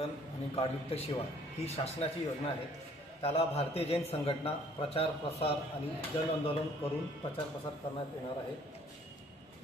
आणि कार्डयुक्त शिवार ही शासनाची योजना आहे. त्याला भारतीय जैन संघटना प्रचार प्रसार आणि जन आंदोलन करून प्रचार प्रसार करण्यात येणार आहे.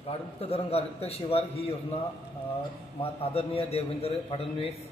गाडयुक्त धरण गाडयुक्त शिवार ही योजना मा आदरणीय देवेंद्र फडणवीस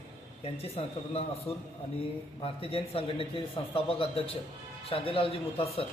यांची संकल्पना असून आणि भारतीय जैन संघटनेचे संस्थापक अध्यक्ष शांतीलालजी मुतासर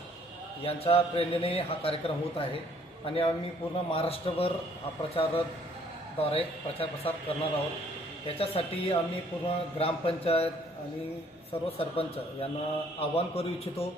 यांच्या प्रेरणेने हा कार्यक्रम होत आहे आणि आम्ही पूर्ण महाराष्ट्रभर हा प्रचाराद्वारे प्रचार प्रसार करणार आहोत. याच्यासाठी आम्ही पूर्ण ग्रामपंचायत आणि सर्व सरपंच यांना आवाहन करू इच्छितो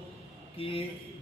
की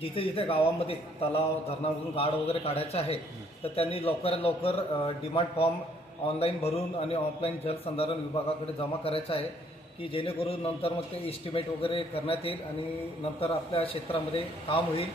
जिथे जिथे गावामध्ये तलाव धरणामधून गाड वगैरे काढायचे आहे तर त्यांनी लवकरात लवकर डिमांड फॉर्म ऑनलाईन भरून आणि ऑफलाईन जलसंधारण विभागाकडे जमा करायचा आहे की जेणेकरून नंतर मग ते इस्टिमेट वगैरे करण्यात येईल आणि नंतर आपल्या क्षेत्रामध्ये काम होईल.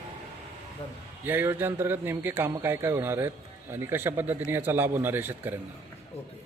या योजनेअंतर्गत नेमके कामं काय काय होणार आहेत आणि कशा पद्धतीने याचा लाभ होणार आहे शेतकऱ्यांना? ओके.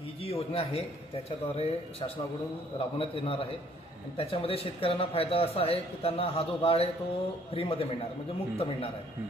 ही जी योजना आहे त्याच्याद्वारे शासनाकडून राबवण्यात येणार आहे. आणि त्याच्यामध्ये शेतकऱ्यांना फायदा असा आहे की त्यांना हा जो गाळ आहे तो फ्रीमध्ये मिळणार म्हणजे मुक्त मिळणार आहे.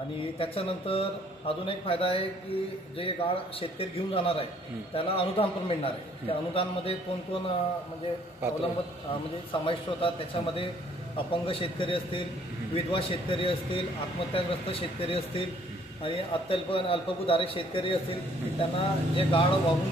आणि त्याच्यानंतर अजून एक फायदा आहे की जे गाळ शेतकरी घेऊन जाणार आहे त्याला अनुदान पण मिळणार आहे. त्या अनुदानमध्ये कोण कोण म्हणजे अवलंबत म्हणजे समाविष्ट होतात. त्याच्यामध्ये अपंग शेतकरी असतील विधवा शेतकरी असतील आत्महत्याग्रस्त शेतकरी असतील आणि अत्यल्प अल्पभूधारक शेतकरी असतील की त्यांना जे गाळ वाहून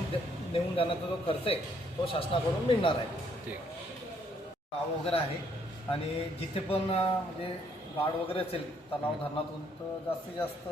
नेऊन जाण्याचा जो खर्च आहे तो शासनाकडून मिळणार आहे. गाव वगैरे आहे आणि जिथे पण म्हणजे गाड वगैरे असेल तलाव धरणातून तर जास्तीत जास्त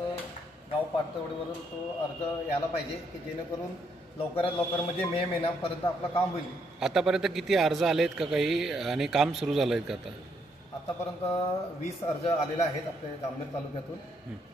गाव पातळीवरून तो अर्ज यायला पाहिजे की जेणेकरून लवकरात लवकर म्हणजे मे महिन्यापर्यंत आपलं काम होईल. आतापर्यंत किती अर्ज आलेत का काही? आणि काम सुरू झालं आहे का आता? आतापर्यंत वीस अर्ज आलेले आहेत आपल्या जामनेर तालुक्यातून.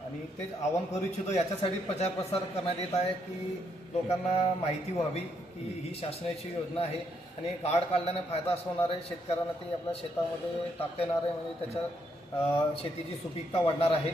आणि तेच आवाहन करू इच्छितो याच्यासाठी प्रचार प्रसार करण्यात येत आहे की लोकांना माहिती व्हावी की ही शासनाची योजना आहे. आणि गाड काढल्याने फायदा असं होणार आहे शेतकऱ्यांना ते आपल्या शेतामध्ये टाकता येणार आहे म्हणजे त्याच्या शेतीची सुपीकता वाढणार आहे.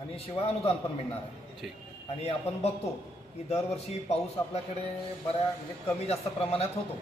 आणि शिवाय अनुदान पण मिळणार आहे. ठीक. आणि आपण बघतो की दरवर्षी पाऊस आपल्याकडे बऱ्या म्हणजे कमी जास्त प्रमाणात होतो.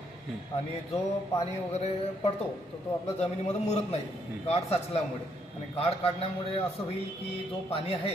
आणि जो पाणी वगैरे पडतो तर तो आपल्या जमिनीमध्ये मुरत नाही. गाड साचल्यामुळे. आणि गाड काढण्यामुळे असं होईल की जो पाणी आहे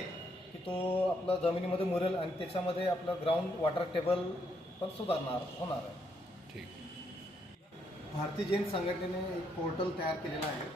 की तो आपल्या जमिनीमध्ये मुरेल आणि त्याच्यामध्ये आपलं ग्राउंड वॉटर टेबल पण सुधारणार होणार आहे. ठीक. भारतीय जैन संघटनेने एक पोर्टल तयार केलेलं आहे.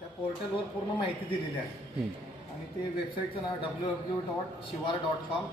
त्या पोर्टलवर पूर्ण माहिती दिलेली आहे. आणि ते वेबसाईटचं नाव W W dot Shivar dot com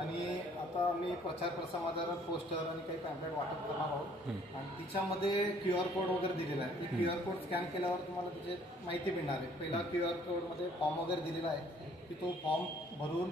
आणि आता आम्ही प्रचार प्रसारात पोस्टर आणि काही पॅम्पलेट वाटप करणार आहोत. आणि तिच्यामध्ये क्यू आर कोड वगैरे दिलेला आहे. क्यू आर कोड स्कॅन केल्यावर तुम्हाला त्याची माहिती मिळणार आहे. पहिला क्यू आर कोडमध्ये फॉर्म वगैरे दिलेला आहे. की तो फॉर्म भरून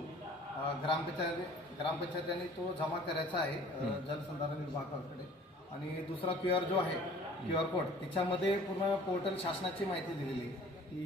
ग्रामपंचायत ग्रामपंचायतीने तो जमा करायचा आहे जलसंधारण विभागाकडे. आणि दुसरा क्यू आर जो आहे क्यू आर कोड त्याच्यामध्ये पूर्ण पोर्टल शासनाची माहिती दिलेली आहे. की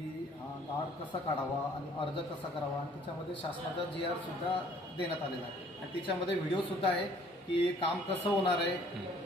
गाळ कसा काढावा आणि अर्ज कसा करावा आणि त्याच्यामध्ये शासनाचा जी आर सुद्धा देण्यात आलेला आहे. आणि त्याच्यामध्ये व्हिडिओ सुद्धा आहे की काम कसं होणार आहे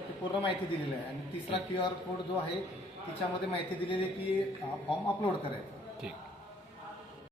ती पूर्ण माहिती दिलेली आहे. आणि तिसरा क्यू आर कोड जो आहे त्याच्यामध्ये माहिती दिलेली आहे की फॉर्म अपलोड करायचा. ठीक.